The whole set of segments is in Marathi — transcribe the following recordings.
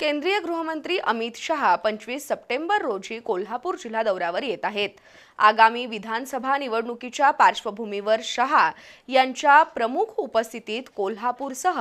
केंद्रीय गृहमंत्री अमित शहा पंचवीस सप्टेंबर रोजी कोल्हापूर जिल्हा दौऱ्यावर येत आहेत. आगामी विधानसभा निवडणुकीच्या पार्श्वभूमीवर शहा यांच्या प्रमुख उपस्थितीत कोल्हापूरसह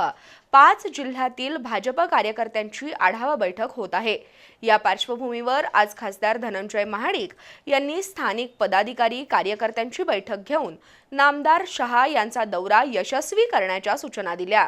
पाच जिल्ह्यातील भाजप कार्यकर्त्यांची आढावा बैठक होत आहे. या पार्श्वभूमीवर आज खासदार धनंजय महाडिक यांनी स्थानिक पदाधिकारी कार्यकर्त्यांची बैठक घेऊन नामदार शहा यांचा दौरा यशस्वी करण्याच्या सूचना दिल्या.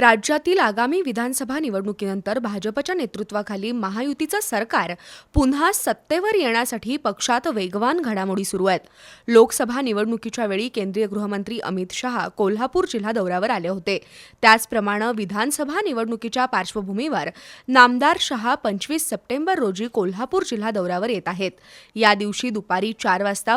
राज्यातील आगामी विधानसभा निवडणुकीनंतर भाजपच्या नेतृत्वाखाली महायुतीचं सरकार पुन्हा सत्तेवर येण्यासाठी पक्षात वेगवान घडामोडी सुरू आहेत. लोकसभा निवडणुकीच्या वेळी केंद्रीय गृहमंत्री अमित शहा कोल्हापूर जिल्हा दौऱ्यावर आले होते. त्याचप्रमाणे विधानसभा निवडणुकीच्या पार्श्वभूमीवर नामदार शहा पंचवीस सप्टेंबर रोजी कोल्हापूर जिल्हा दौऱ्यावर येत आहेत. या दिवशी दुपारी चार वाजता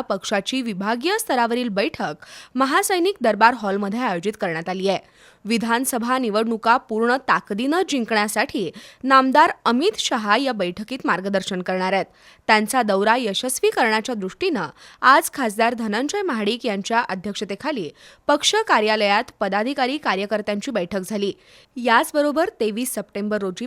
पक्षाची विभागीय स्तरावरील बैठक महासैनिक दरबार हॉलमध्ये आयोजित करण्यात आली आहे. विधानसभा निवडणुका पूर्ण ताकदीनं जिंकण्यासाठी नामदार अमित शहा या बैठकीत मार्गदर्शन करणार आहेत. त्यांचा दौरा यशस्वी करण्याच्या दृष्टीनं आज खासदार धनंजय महाडिक यांच्या अध्यक्षतेखाली पक्ष कार्यालयात पदाधिकारी कार्यकर्त्यांची बैठक झाली. याचबरोबर तेवीस सप्टेंबर रोजी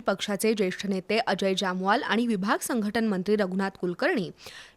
पक्षाचे ज्येष्ठ नेते अजय जामवाल आणि विभाग संघटन मंत्री रघुनाथ कुलकर्णी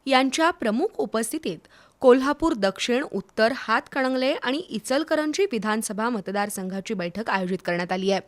यांच्या प्रमुख उपस्थितीत कोल्हापूर दक्षिण उत्तर हातकणंगले आणि इचलकरंजी विधानसभा मतदारसंघाची बैठक आयोजित करण्यात आली आहे.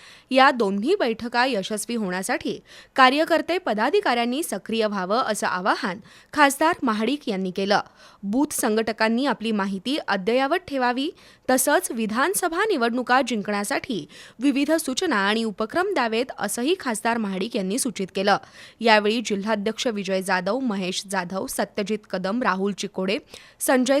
या दोन्ही बैठका यशस्वी होण्यासाठी कार्यकर्ते पदाधिकाऱ्यांनी सक्रिय व्हावं असं आवाहन खासदार महाडिक यांनी केलं. बूथ संघटकांनी आपली माहिती अद्ययावत ठेवावी तसंच विधानसभा निवडणुका जिंकण्यासाठी विविध सूचना आणि उपक्रम द्यावेत असंही खासदार महाडिक यांनी सूचित केलं. यावेळी जिल्हाध्यक्ष विजय जाधव महेश जाधव सत्यजित कदम राहुल चिकोडे संजय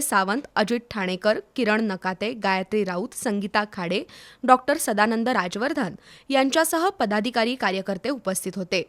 सावंत अजित ठाणेकर किरण नकाते गायत्री राऊत संगीता खाडे डॉक्टर सदानंद राजवर्धन यांच्यासह पदाधिकारी कार्यकर्ते उपस्थित होते.